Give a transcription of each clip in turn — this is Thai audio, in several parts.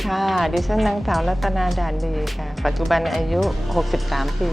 ดีค่ะ ดิฉันนางสาวรัตนาด่านดีค่ะ ปัจจุบันอายุ 63 ปี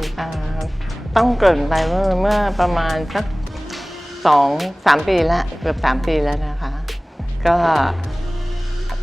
ต้องเกริ่นไปเมื่อเมื่อประมาณสักสองสามปีละเกือบสามปีแล้วนะคะ ก็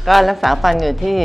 ก็รักษาฟันอยู่ที่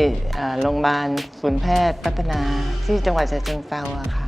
โรงพยาบาลศูนย์แพทย์พัฒนาที่จังหวัดฉะเชิงเทราอะค่ะ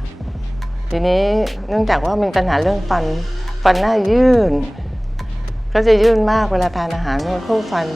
ทีนี้เนื่องจากว่ามีปัญหาเรื่องฟันฟันหน้ายื่น ก็จะยื่นมากเวลาทานอาหารคู่ฟัน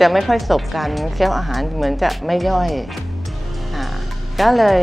จะไม่ค่อยสบกันเคี้ยวอาหารเหมือนจะไม่ย่อยอก็เลย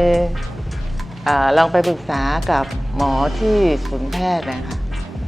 อลองไปปรึกษากับหมอที่ศูนย์แพทย์นะคะ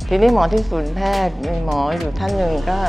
ทีนี้หมอที่ศูนย์แพทย์มีหมออยู่ท่านหนึ่งก็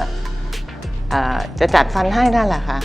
จะจัดฟันให้นั่นแหละค่ะ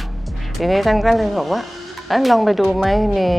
ทีนี้ท่านก็เลยบอกว่าอลองไปดูไหมมี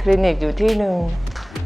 คลินิกอยู่ที่หนึ่ง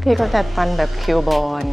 ที่เขาจัดฟันแบบคิวบอล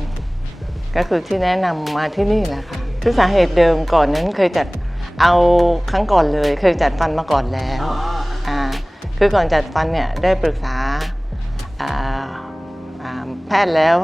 ก็คือที่แนะนำมาที่นี่แหละค่ะคือสาเหตุเดิมก่อนนั้นเคยจัด เอาครั้งก่อนเลยเคยจัดฟันมาก่อนแล้วอ่าคือก่อนจัดฟันเนี่ยได้ปรึกษาอ่าอ่าแพทย์แล้ว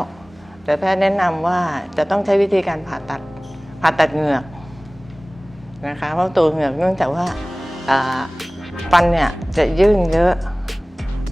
แต่แพทย์แนะนำว่าจะต้องใช้วิธีการผ่าตัดผ่าตัดเหงือกนะคะเพราะตัวเหงือกเนื่องจากว่าอ่าฟันเนี่ยจะยื่นเยอะ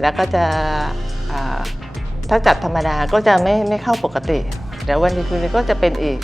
แล้วก็จะอ่าถ้าจัดธรรมดาก็จะไม่ไม่เข้าปกติ เดี๋ยววันดีคืนดีก็จะเป็นอีก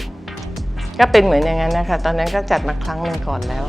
ก็เป็นเหมือนอย่างนั้นนะคะ ตอนนั้นก็จัดมาครั้งหนึ่งก่อนแล้ว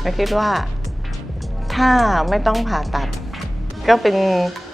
ไม่คิดว่าถ้าไม่ต้องผ่าตัด ก็เป็น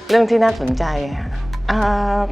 เรื่องที่น่าสนใจค่ะ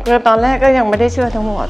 คือตอนแรกก็ยังไม่ได้เชื่อทั้งหมด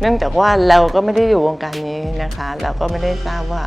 เนื่องจากว่าเราก็ไม่ได้อยู่วงการนี้นะคะ เราก็ไม่ได้ทราบว่า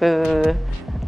คือ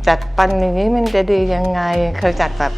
จัดปันอย่างนี้มันจะดียังไง เคยจัดแบบ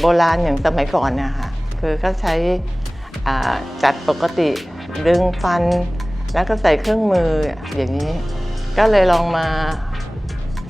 โบราณอย่างสมัยก่อนนะคะคือเขาใช้จัดปกติดึงฟัน แล้วก็ใส่เครื่องมืออย่างนี้ ก็เลยลองมา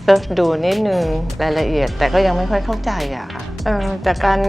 เซิร์ชดูนิดนึงรายละเอียด แต่ก็ยังไม่ค่อยเข้าใจอะค่ะเอ่อจากการ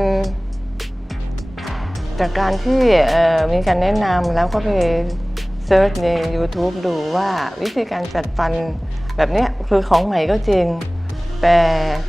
จากการที่มีการแนะนำแล้วก็ไปเซิร์ชใน YouTube ดูว่าวิธีการจัดฟันแบบนี้คือของใหม่ก็จริง แต่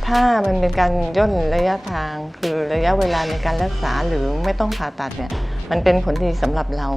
ถ้ามันเป็นการย่นระยะทางคือระยะเวลาในการรักษาหรือไม่ต้องผ่าตัดเนี่ย มันเป็นผลดีสำหรับเรา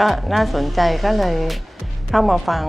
ก็น่าสนใจก็เลยเข้ามาฟัง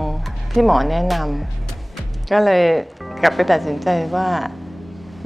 ที่หมอแนะนำก็เลยกลับไปตัดสินใจว่า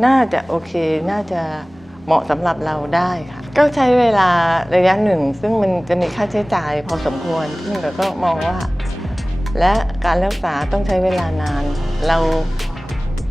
น่าจะโอเค น่าจะเหมาะสำหรับเราได้ค่ะ ก็ใช้เวลาระยะหนึ่ง ซึ่งมันจะมีค่าใช้จ่ายพอสมควรซึ่งเราก็มองว่า และการรักษาต้องใช้เวลานาน เรา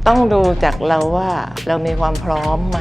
ต้องดูจากเราว่าเรามีความพร้อมไหม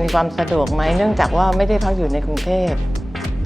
มีความสะดวกไหมเนื่องจากว่าไม่ได้พักอยู่ในกรุงเทพ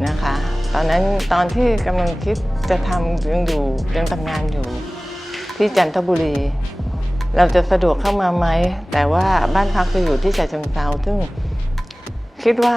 นะคะ ตอนนั้นตอนที่กำลังคิดจะทำยังอยู่ยังทำงานอยู่ ที่จันทบุรี เราจะสะดวกเข้ามาไหม แต่ว่าบ้านพักจะอยู่ที่ฉะเชิงเทราซึ่งคิดว่า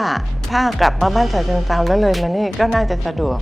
ถ้ากลับมาบ้านฉะเชิงเทราแล้วเลยมานี่ก็น่าจะสะดวก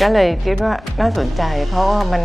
ก็เลยคิดว่าน่าสนใจ เพราะว่ามัน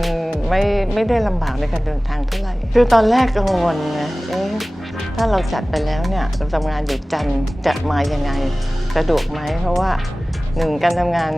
ไม่ไม่ได้ลำบากในการเดินทางเท่าไหร่ คือตอนแรกกังวลนะเอ๊ะถ้าเราจัดไปแล้วเนี่ยเราทำงานอยู่จันจะมายังไงสะดวกไหมเพราะว่า หนึ่งการทำงาน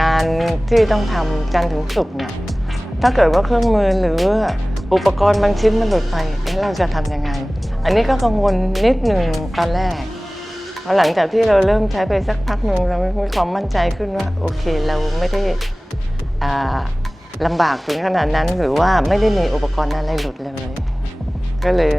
งานที่ต้องทำจันทร์ถึงศุกร์เนี่ยถ้าเกิดว่าเครื่องมือหรืออุปกรณ์บางชิ้นมันหลุดไปเราจะทำยังไง อันนี้ก็กังวลนิดหนึ่งตอนแรกพอหลังจากที่เราเริ่มใช้ไปสักพักหนึ่งเรามีความมั่นใจขึ้นว่าโอเคเราไม่ได้อ่าลำบากถึงขนาดนั้น หรือว่าไม่ได้มีอุปกรณ์อะไรหลุดเลย ก็เลย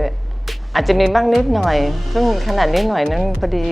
อาจจะมีบ้างนิดหน่อย ซึ่งขนาดนิดหน่อยนั้นพอดี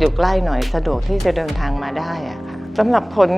อยู่ใกล้หน่อยสะดวกที่จะเดินทางมาได้อะค่ะสำหรับผล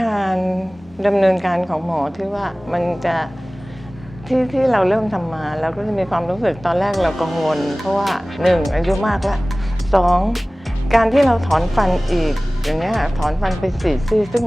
การดำเนินการของหมอที่ว่ามันจะที่ที่เราเริ่มทำมาเราก็จะมีความรู้สึกตอนแรกเรากังวล เพราะว่าหนึ่งอายุมากแล้วสองการที่เราถอนฟันอีกอย่างเงี้ยถอนฟันไปสี่ซี่ ซึ่ง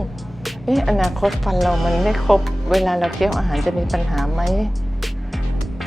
เอ๊ะอนาคตฟันเรามันไม่ครบ เวลาเราเคี้ยวอาหารจะมีปัญหาไหม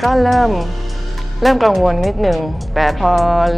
ก็เริ่มเริ่มกังวลนิดนึงแต่พอ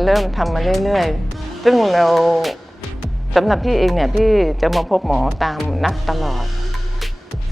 เริ่มทำมาเรื่อยๆ ซึ่งเราสำหรับพี่เองเนี่ยพี่จะมาพบหมอตามนัดตลอด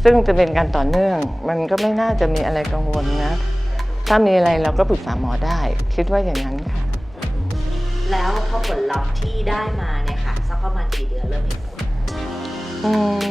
ซึ่งจะเป็นการต่อเนื่อง มันก็ไม่น่าจะมีอะไรกังวลนะ ถ้ามีอะไรเราก็ปรึกษาหมอได้ คิดว่าอย่างนั้นค่ะ แล้วพอผลลัพธ์ที่ได้มาเนี่ยค่ะสักประมาณกี่เดือนเริ่มเห็นผลอืม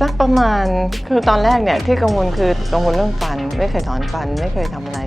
สักประมาณคือตอนแรกเนี่ยที่กังวลคือกังวลเรื่องฟัน ไม่เคยถอนฟันไม่เคยทำอะไร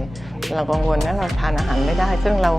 เรากังวลนะเราทานอาหารไม่ได้ ซึ่งเรา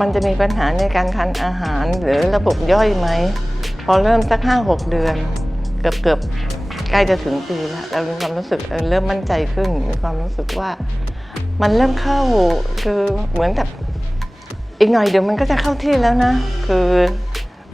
มันจะมีปัญหาในการทานอาหารหรือระบบย่อยไหม พอเริ่มสักห้าหกเดือน เกือบเกือบใกล้จะถึงปีแล้วเรามีความรู้สึกเเริ่มมั่นใจขึ้นมีความรู้สึกว่า มันเริ่มเข้าคือเหมือนกับอีกหน่อยเดี๋ยวมันก็จะเข้าที่แล้วนะ คือ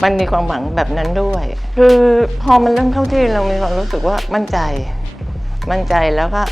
มันมีความหวังแบบนั้นด้วย คือพอมันเริ่มเข้าที่เรามีความรู้สึกว่ามั่นใจ มั่นใจแล้วก็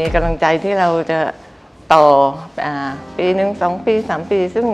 มีกำลังใจที่เราจะ ต่ออปีหนึ่งสองปีสามปี ซึ่ง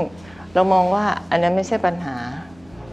เรามองว่าอันนั้นไม่ใช่ปัญหา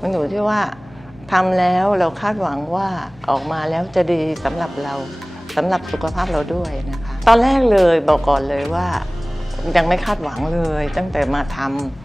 มันอยู่ที่ว่าทำแล้วเราคาดหวังว่าออกมาแล้วจะดีสำหรับเราสำหรับสุขภาพเราด้วยนะคะ ตอนแรกเลยบอกก่อนเลยว่า ยังไม่คาดหวังเลย ตั้งแต่มาท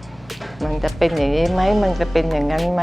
ำมันจะเป็นอย่างนี้ไหมมันจะเป็นอย่างนั้นไหม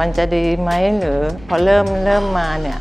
มันจะดีไหมหรือพอเริ่มเริ่มมาเนี่ย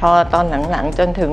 พอตอนหลังๆจนถึง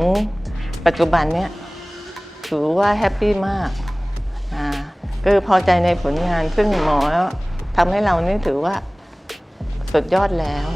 ปัจจุบันเนี่ย ถือว่าแฮปปี้มากอ่าคือพอใจในผลงานซึ่งหมอทำให้เรานี่ถือว่าสุดยอดแล้ว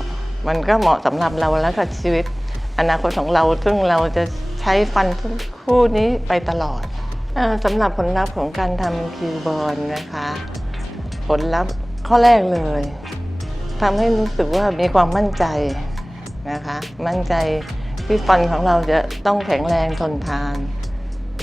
มันก็เหมาะสำหรับเราแล้วกับชีวิต อนาคตของเราซึ่งเราจะใช้ฟันคู่นี้ไปตลอดอาสำหรับผลลัพธ์ของการทำคิวบอลนะคะ ผลลัพธ์ข้อแรกเลยทำให้รู้สึกว่ามีความมั่นใจนะคะ มั่นใจที่ฟันของเราจะต้องแข็งแรงทนทาน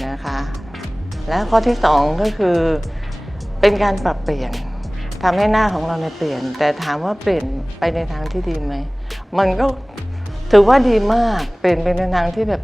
นะคะ และข้อที่สองก็คือ เป็นการปรับเปลี่ยนทำให้หน้าของเราเนี่ยเปลี่ยน แต่ถามว่าเปลี่ยนไปในทางที่ดีไหมมันก็ถือว่าดีมากเปลี่ยนไปในทางที่แบบ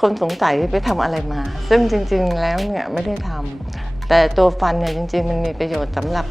คนสงสัยไปทำอะไรมา ซึ่งจริง ๆ แล้วเนี่ยไม่ได้ทำแต่ตัวฟันเนี่ยจริง ๆ มันมีประโยชน์สำหรับ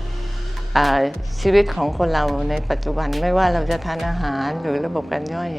ชีวิตของคนเราในปัจจุบันไม่ว่าเราจะทานอาหารหรือระบบการย่อย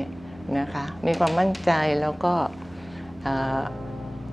นะคะ มีความมั่นใจแล้วก็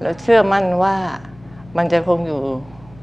แล้วเชื่อมั่นว่ามันจะคงอยู่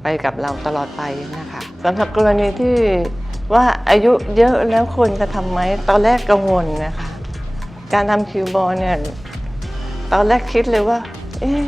ไปกับเราตลอดไปนะคะสำหรับกรณีที่ว่าอายุเยอะแล้วควรจะทำไหมตอนแรกกังวลนะคะ การทำคิวบอลเนี่ยตอนแรกคิดเลยว่า เอ๊ะ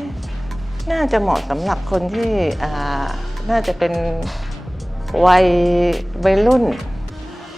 น่าจะเหมาะสำหรับคนที่อ่าน่าจะเป็นวัยวัยรุ่น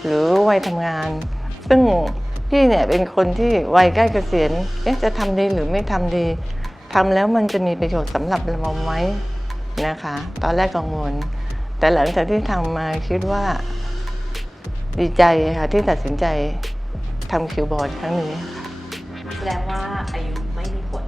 หรือวัยทำงาน ซึ่งพี่เนี่ยเป็นคนที่วัยใกล้เกษียณเอ๊ะจะทำดีหรือไม่ทำดี ทำแล้วมันจะมีประโยชน์สำหรับเราไหมนะคะ ตอนแรกกังวล แต่หลังจากที่ทำมาคิดว่า ดีใจค่ะที่ตัดสินใจทำคิวบอร์ดครั้งนี้ค่ะแสดงว่าอายุไม่มีผล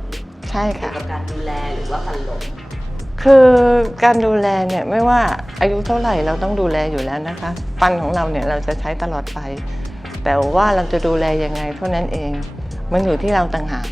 ใช่เกี่ยค่ะ วกับการดูแลหรือว่าฟันหลงคือการดูแลเนี่ยไม่ว่าอายุเท่าไหร่เราต้องดูแลอยู่แล้วนะคะ ฟันของเราเนี่ยเราจะใช้ตลอดไป แต่ว่าเราจะดูแลยังไงเท่านั้นเอง มันอยู่ที่เราต่างหาก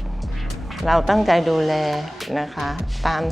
เราตั้งใจดูแลนะคะ ตาม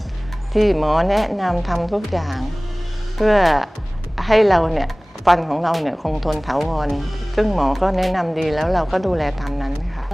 ที่หมอแนะนำทำทุกอย่าง เพื่อให้เราเนี่ยฟันของเราเนี่ยคงทนถาวร ซึ่งหมอก็แนะนำดีแล้วเราก็ดูแลตามนั้นค่ะ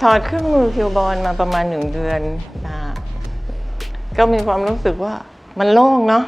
ถอดเครื่องมือคิวบอลมาประมาณหนึ่งเดือน ก็มีความรู้สึกว่ามันโล่งเนาะ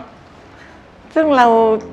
ซึ่งเรา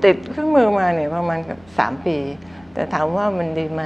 ติดเครื่องมือมาเนี่ยประมาณกับสามปี แต่ถามว่ามันดีไหม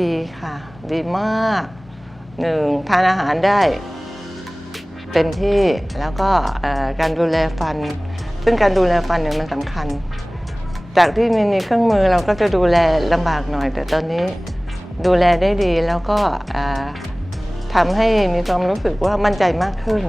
ดีค่ะ ดีมาก หนึ่งทานอาหารได้เต็มที่แล้วก็การดูแลฟัน ซึ่งการดูแลฟันเนี่ยมันสำคัญ จากที่มีเครื่องมือเราก็จะดูแลลำบากหน่อย แต่ตอนนี้ดูแลได้ดีแล้วก็ทำให้มีความรู้สึกว่ามั่นใจมากขึ้น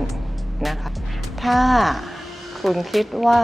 นะคะ ถ้าคุณคิดว่า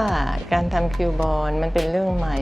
การทำคิวบอลมันเป็นเรื่องใหม่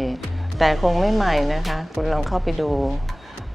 แต่คงไม่ใหม่นะคะ คุณลองเข้าไปดู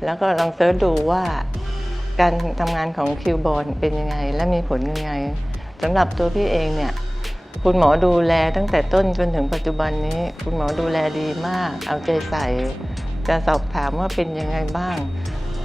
แล้วก็ลองเสิร์ชดูว่า การทำงานของคิวบอลเป็นยังไง และมีผลยังไงสำหรับตัวพี่เองเนี่ยคุณหมอดูแลตั้งแต่ต้นจนถึงปัจจุบันนี้ คุณหมอดูแลดีมาก เอาใจใส่ จะสอบถามว่าเป็นยังไงบ้าง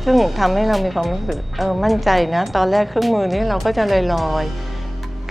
ซึ่งทำให้เรามีความรู้สึกเออมั่นใจนะ ตอนแรกเครื่องมือนี้เราก็จะลอยลอย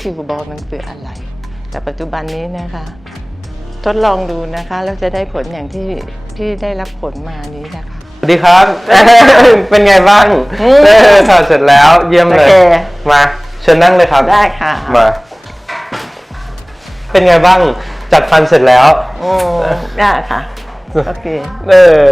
คิวบอลมันคืออะไร แต่ปัจจุบันนี้นะคะ ทดลองดูนะคะ แล้วจะได้ผลอย่างที่ที่ได้รับผลมานี้นะคะ สวัสดีครับ เป็นไงบ้างอืม เออถอดเสร็จแล้วเยี่ยมเลยโอเค มาเชิญนั่งเลยครับ ได้ค่ะมา เป็นไงบ้าง จัดฟันเสร็จแล้ว อืมได้ค่ะ โอเค เออ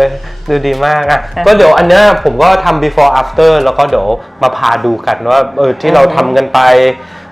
ดูดีมากอะ ก็เดี๋ยวอันเนี้ยผมก็ทำ before after แล้วก็เดี๋ยวมาพาดูกันว่า เออที่เราทำกันไป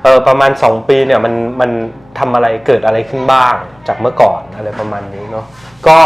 เออประมาณ 2 ปีเนี่ยมันมันทำอะไรเกิดอะไรขึ้นบ้างจากเมื่อก่อนอะไรประมาณนี้เนาะ ก็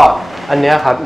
อันเนี้ยครับ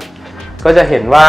ก็จะเห็นว่า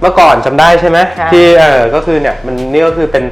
เมื่อก่อนจำได้ใช่ไหมค่ะ ที่เออก็คือเนี่ยมันนี่ก็คือเป็น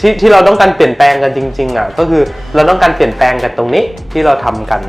ที่ที่เราต้องการเปลี่ยนแปลงกันจริงๆอะก็คือเราต้องการเปลี่ยนแปลงกันตรงนี้ที่เราทำกัน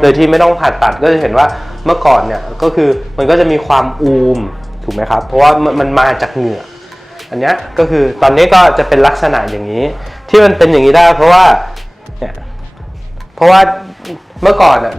โดยที่ไม่ต้องผ่าตัดก็จะเห็นว่าเมื่อก่อนเนี่ยก็คือมันก็จะมีความอูมถูกไหมครับ เพราะว่ามันมันมาจากเหงื่อ อันเนี้ยก็คือตอนนี้ก็จะเป็นลักษณะอย่างนี้ ที่มันเป็นอย่างนี้ได้เพราะว่าเนี่ยเพราะว่าเมื่อก่อนอะ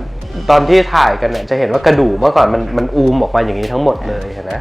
ตอนที่ถ่ายกันเนี่ยจะเห็นว่ากระดูกเมื่อก่อนมันมันอูมออกมาอย่างนี้ทั้งหมดเลยเห็นไหม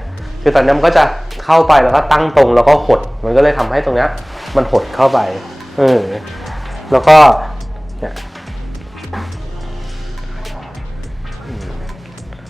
คือตอนนี้มันก็จะเข้าไปแล้วก็ตั้งตรงแล้วก็หด มันก็เลยทำให้ตรงนี้มันหดเข้าไปเออแล้วก็เนี่ย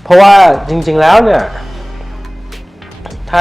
เพราะว่าจริง ๆแล้วเนี่ยถ้า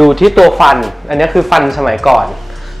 ดูที่ตัวฟัน อันนี้คือฟันสมัยก่อน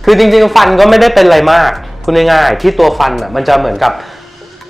คือจริง ๆ ฟันก็ไม่ได้เป็นอะไรมากพูดง่ายๆที่ตัวฟันอะมันจะเหมือนกับ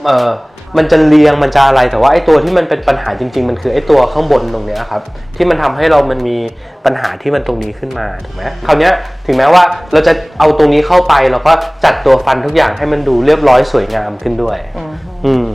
เออ มันจะเลียงมันจะอะไรแต่ว่าไอ้ตัวที่มันเป็นปัญหาจริง ๆ มันคือไอ้ตัวข้างบนตรงเนี้ยครับที่มันทำให้เรามันมีปัญหาที่มันตรงนี้ขึ้นมาถูกไหมคราวเนี้ยถึงแม้ว่าเราจะเอาตรงนี้เข้าไปเราก็จัดตัวฟันทุกอย่างให้มันดูเรียบร้อยสวยงามขึ้นด้วย อืมอืม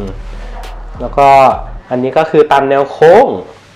แล้วก็อันนี้ก็คือตามแนวโค้ง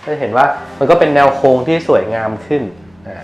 จะเห็นว่ามันก็เป็นแนวโค้งที่สวยงามขึ้นอ่า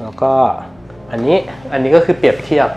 แล้วก็อันนี้อันนี้ก็คือเปรียบเทียบ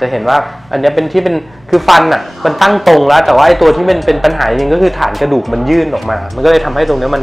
จะเห็นว่าอันนี้เป็นที่เป็นคือฟันอะมันตั้งตรงแล้ว แต่ว่าไอ้ตัวที่มันเป็นปัญหาจริงก็คือฐานกระดูกมันยื่นออกมา มันก็เลยทำให้ตรงนี้มัน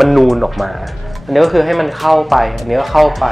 มันนูนออกมา อันนี้ก็คือให้มันเข้าไป อันนี้ก็เข้าไป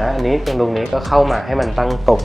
นะอันนี้ตรงตรงนี้ก็เข้ามาให้มันตั้งตรง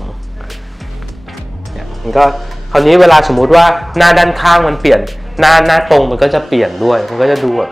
เนี่ยมันก็คราวนี้เวลาสมมุติว่าหน้าด้านข้างมันเปลี่ยนหน้าหน้าตรงมันก็จะเปลี่ยนด้วย มันก็จะดูแบบ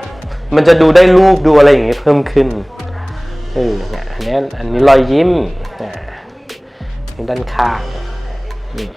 มันจะดูได้รูปดูอะไรอย่างงี้เพิ่มขึ้นเออเนี่ยอันนี้อันนี้รอยยิ้มอ่านี่ด้านข้าง นี่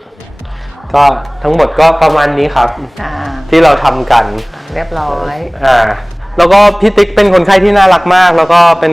ก็ทั้งหมดก็ประมาณนี้ครับ อ่าที่เราทำกัน เรียบร้อย อ่าแล้วก็พี่ติ๊กเป็นคนไข้ที่น่ารักมาก แล้วก็เป็น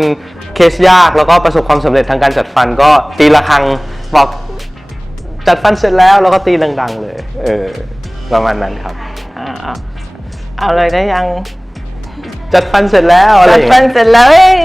เคสยากแล้วก็ประสบความสำเร็จทางการจัดฟัน ก็ตีละครังบอกจัดฟันเสร็จแล้วแล้วก็ตีดัง ๆ เลยเออประมาณนั้นครับ อ่าเอาเอาเลยได้ยังจัดฟันเสร็จแล้วอะไรจัอดย่างฟัเงี้นยเสร็จแล้วเอ้ย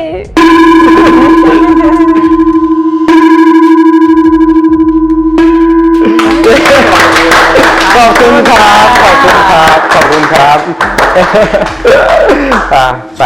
อะไป